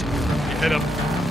You Hit him.